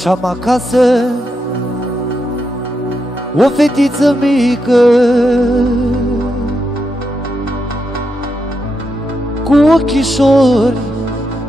Și am acasă o fetiță mică. Cu ochișori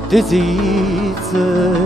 de ziță.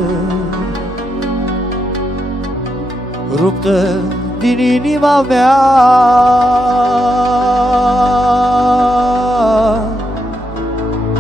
Ruptă din inima mea.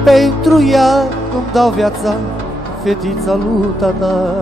Pentru ea îmi dau viața Fetița lui tata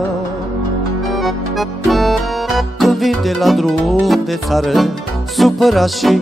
Când vin de la drum de țară Supărat și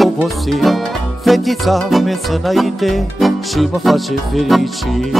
obosit Fetița mea să înainte Și mă face fericit.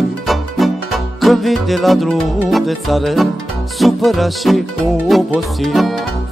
Când vin de la drum de țară Supărat și obosit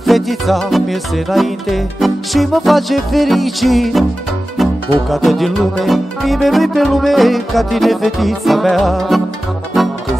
Fetița mea se înainte Și mă face fericit. Bucată din lume, nimeni pe lume Ca tine, fetița mea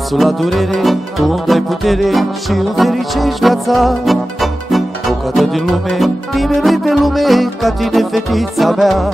Când sunt la durere, tu îmi dai putere Și îmi fericești viața. Bucată din lume, nimeni pe lume Ca tine, fetița mea.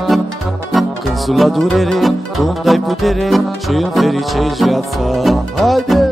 Când sunt la durere, tu îmi dai putere Și îmi fericești viața. Haide!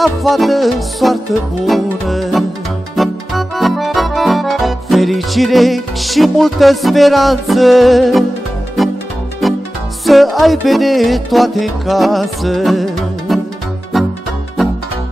Dă la fată soartă bună. Fericire și multă speranță Să aibă de toate în casă.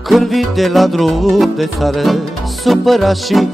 Când vin de la drum de țară Supărat și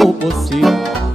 obosit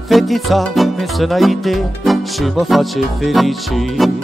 Fetița mi să înainte și mă face fericit.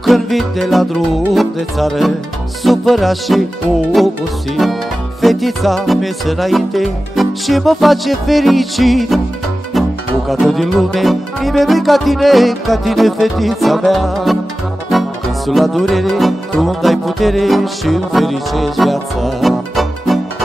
Când vin de la drum de țară Supărat și obosit Fetița mi să înainte și mă face fericit. Bucată din lume, nimeni nu ca tine, ca tine fetița mea. Când sunt la durere, tu îmi dai putere și îmi fericești viața.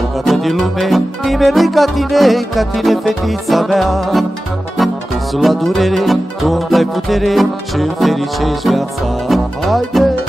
Bucată din lume, nimeni nu ca tine, ca tine fetița mea. Când sunt la durere, tu îmi dai putere și îmi fericești viața. Haide!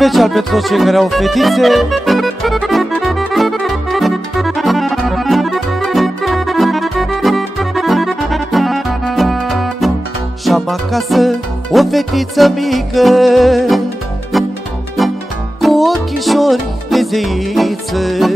Special pentru toți cei care au fetițe. Și-am acasă o fetiță mică Cu ochișori de zeiță.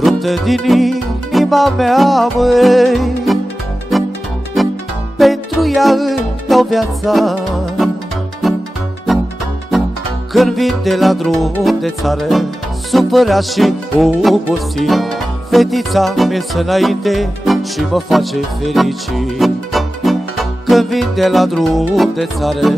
Ruptă din inima mea, măi Pentru ea îmi dau viața când vin de la drum de țară Supărat și obosit. Fetița mi să înainte Și mă face fericit. Când vin de la drum de țară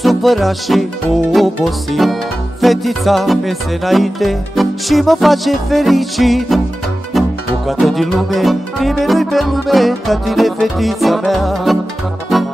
Supărat și obosit. Fetița mi să înainte Și mă face fericit. Bucată din lume Nimeni nu-i pe lume Ca tine, fetița mea.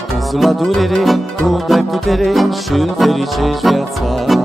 Când sunt la durere Tu îmi dai putere Și îmi fericești viața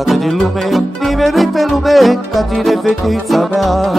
Bucată din lume, nimeni nu-i pe lume Ca tine, fetița mea.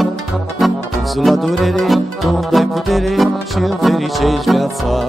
Când sunt la durere, tu îmi dai putere Și îmi fericești viața